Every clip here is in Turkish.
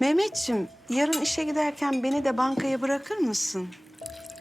Mehmetciğim, yarın işe giderken beni de bankaya bırakır mısın?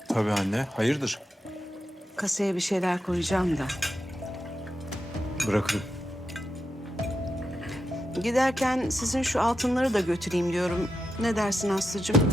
Tabii anne. Hayırdır? Kasaya bir şeyler koyacağım da. Bırakırım. Giderken sizin şu altınları da götüreyim diyorum. Ne dersin Aslı'cığım?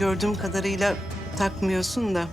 Gördüğüm kadarıyla takmıyorsun da.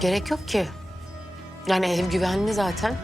Gerek yok ki. Yani ev güvenli zaten.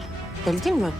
Öyle değil mi?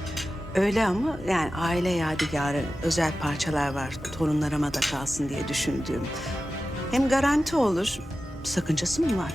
Öyle ama yani aile yadigarı özel parçalar var. Torunlarıma da kalsın diye düşündüğüm. Hem garanti olur. Sakıncası mı var?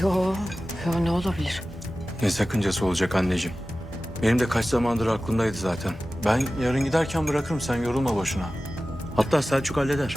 Yo, yo ne olabilir? Ne sakıncası olacak anneciğim? Benim de kaç zamandır aklımdaydı zaten. Ben yarın giderken bırakırım. Sen yorulma boşuna. Hatta Selçuk halleder.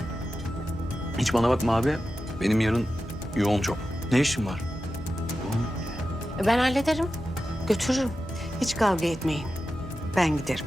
Hiç bana bakma abi. Benim yarın yoğun çok. Ne işin var? E, Ben hallederim. Götürürüm. Hiç kavga etmeyin. Ben giderim.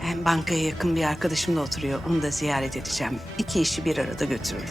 Hem bankaya yakın bir arkadaşım da oturuyor. Onu da ziyaret edeceğim. İki işi bir arada götürürüm.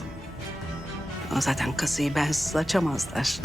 Ama zaten kasayı bensiz açamazlar.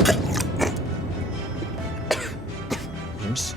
İyi misin?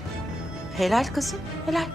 Helal kızım, helal.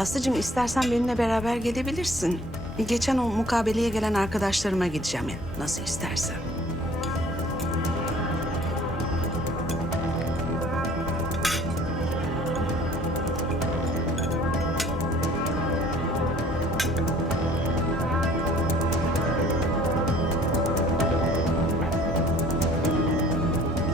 Aslıcığım istersen benimle beraber gelebilirsin. Geçen o mukabeleye gelen arkadaşlarıma gideceğim ya. Nasıl istersen.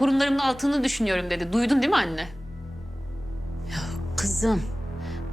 Torunlarımın altını düşünüyorum dedi. Duydun değil mi anne? Kızım,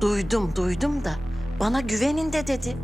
duydum duydum da bana güvenin de dedi.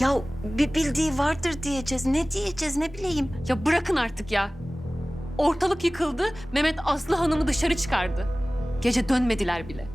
Ya bir bildiği vardır diyeceğiz. Ne diyeceğiz ne bileyim. Ya bırakın artık ya. Ortalık yıkıldı. Mehmet Aslı Hanım'ı dışarı çıkardı. Gece dönmediler bile.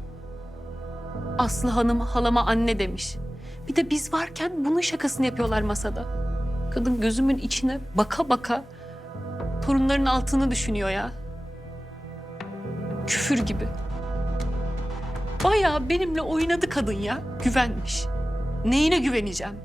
Aslı Hanım halama anne demiş. Bir de biz varken bunun şakasını yapıyorlar masada. Kadın gözümün içine baka baka torunların altını düşünüyor ya. Küfür gibi. Bayağı benimle oynadı kadın ya. Güvenmiş. Neyine güveneceğim?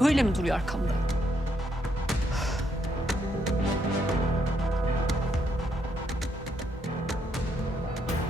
Böyle mi duruyor arkamda?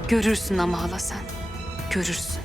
Görürsün ama hala sen. Görürsün.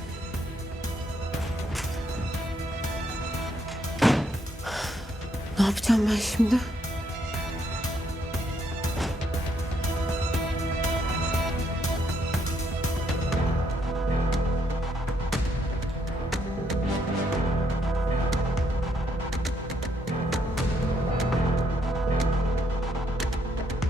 Ne yapacağım ben şimdi?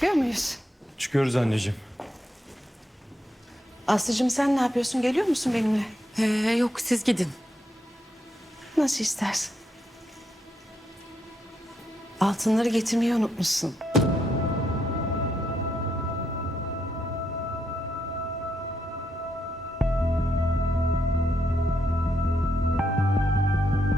Çıkıyor muyuz? Çıkıyoruz anneciğim. Aslıcığım sen ne yapıyorsun? Geliyor musun benimle? Ee, yok siz gidin. Nasıl istersen. Altınları getirmeyi unutmuşsun.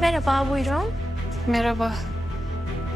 Merhaba, buyurun. Merhaba.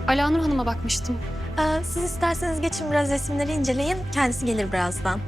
Alanur Hanım'a bakmıştım. Ee, siz isterseniz geçin biraz resimleri inceleyin. Kendisi gelir birazdan.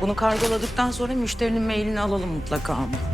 Bunu kargoladıktan sonra müşterinin mailini alalım mutlaka ama.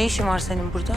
Ne işin var senin burada?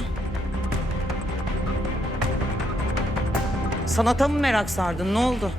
Sanata mı merak sardın? Ne oldu?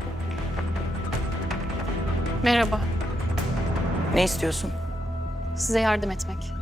Merhaba. Ne istiyorsun? Size yardım etmek.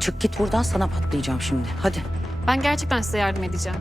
Çık git buradan sana patlayacağım şimdi. Hadi. Ben gerçekten size yardım edeceğim.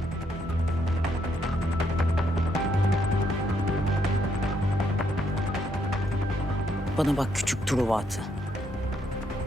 Bana bak küçük Truvat'ı.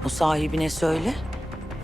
O sahibine söyle.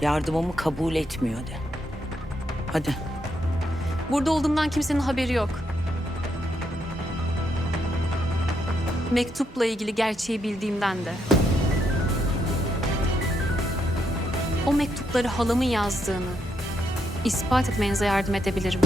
Yardımımı kabul etmiyor de. Hadi. Burada olduğumdan kimsenin haberi yok. Mektupla ilgili gerçeği bildiğimden de. O mektupları halamın yazdığını ispat etmenize yardım edebilirim.